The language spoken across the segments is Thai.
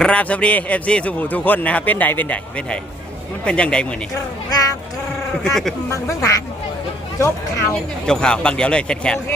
ครับสวัสดีเอฟซีสุภูทุกคนนะครับเป็นไดเป็นไดเป็นไดมันเป็นยังไงมือนี่กราบกราบบางเบื้องฐานจบข่าวจบข่าวบางเดียวเลยแค่แค่โอเค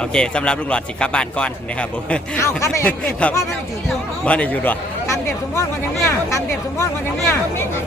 โอเคสำหรับลุงหลอดสิกลับบ้านก่อนนะครับผมเอาครับไปเด็กครับว่าไม่ถืออยู่บ้านได้อยู่ด้วยกำเด็บสมพรวันยังเนี้ยกำเด็บสมพรวันยังเนี้ย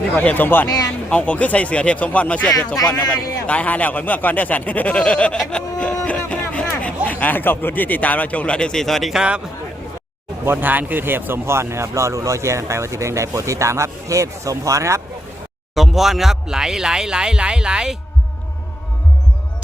นี่ก็เทพสมพรแม่นเอาผมคือใส่เสือเทพสมพรมาเชื่อเทพสมพรนะบัดนี้ตายหาแล้วคอยเมื่อก่อนได้อสันเออไปเบิ่งงามๆนะอ่าขอบคุณที่ติดตามเราชมเราเดซีสวัสดีครับ บนฐานคือเทพสมพรนะครับรอรูรอเชียร์กันไปว่าที่เป็นใดโปรดติดตามครับ เทพสมพรครับ สมพรครับ ไหลไหลไหลไหลไหล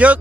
จึก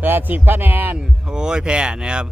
แปดสิบคะแนน โอ้ยแพ้นะครับ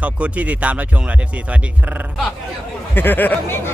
ขอบคุณที่ติดตามรับชมเรายเดซีสวัสดีครับ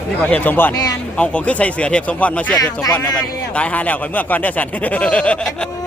นี่ก็เทพสมพรแม่นเอาผมคือใส่เสือเทพสมพรมาเชื่อเทพสมพรนะบัดนี้ตายหาแล้วคอยเมื่อก่อนได้อสันเอ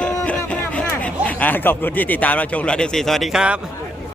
อไปเบิ่งงามๆนะอ่าขอบคุณที่ติดตามเราชมเราเดซีสวัสดีครับ